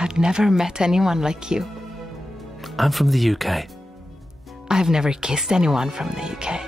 I've never met anyone like you. I'm from the UK. I've never kissed anyone from the UK.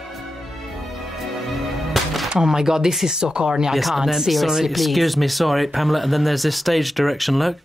Oh my god, this is so corny. I yes, can't. and then, Seriously, sorry, please. excuse me, sorry, Pamela. And then there's this stage direction look.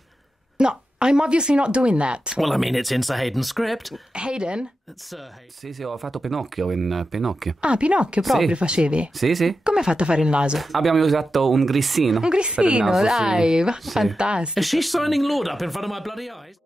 I'm obviously not doing that. Well, I mean, it's in Sir Hayden's script. Hayden? Sir Hayden. Sì, sì, ho fatto Pinocchio in eh, Pinocchio. Ah, Pinocchio proprio Sì. facevi. Sì, sì. Come hai fatto a fare il naso? Abbiamo usato un grissino. Un grissino, naso, dai, Sì. fantastico. Is she signing Lord up in front of my bloody eyes?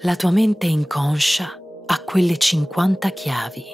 La tua mente inconscia ha quelle 50 chiavi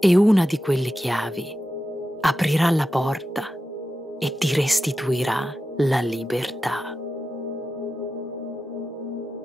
e una di quelle chiavi aprirà la porta e ti restituirà la libertà.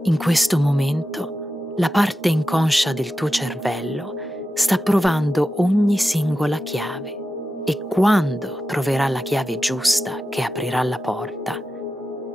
In questo momento la parte inconscia del tuo cervello sta provando ogni singola chiave e quando troverà la chiave giusta che aprirà la porta,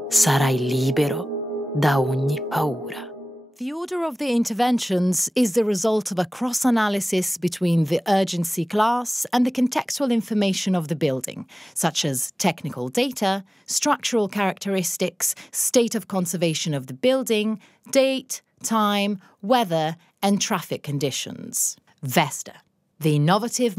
sarai libero da ogni paura. The order of the interventions is the result of a cross analysis between the urgency class and the contextual information of the building, such as technical data, structural characteristics, state of conservation of the building, date, time, weather, and traffic conditions. Vesta, the innovative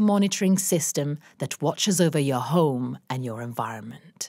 monitoring system that watches over your home and your environment.